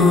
We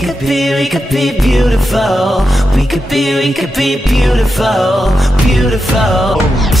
could be, we could be beautiful. We could be, we could be beautiful, beautiful.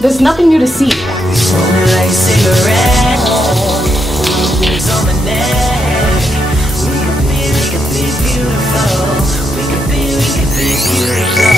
There's nothing new to see. Only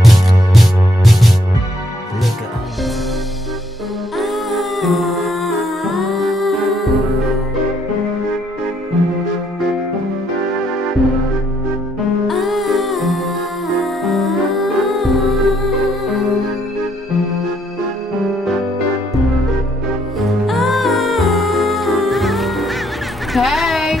Hey,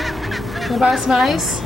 some ice?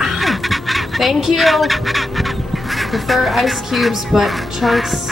Ah, Thank you. Prefer ice cubes, but chunks,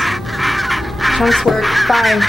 chunks work. Bye.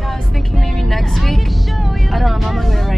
I was thinking maybe next week. I don't know, I'm on my way right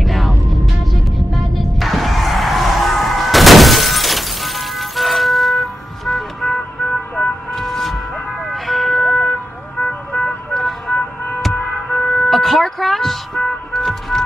A car crash?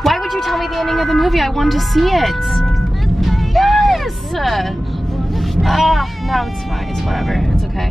Why would you tell me the ending of the movie? I wanted to see it. Yes! Ah, no, it's fine. It's whatever. It's okay.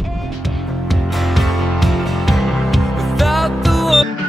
Without the one.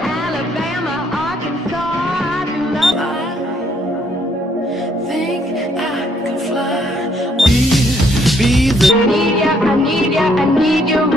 Alabama, Arkansas, I do love Think I can fly. Be the I need ya, I need ya, I need you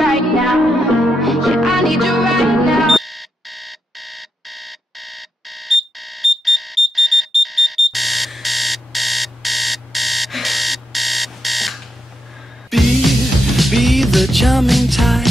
charming type.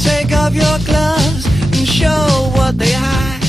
Take off your gloves and show what they hide.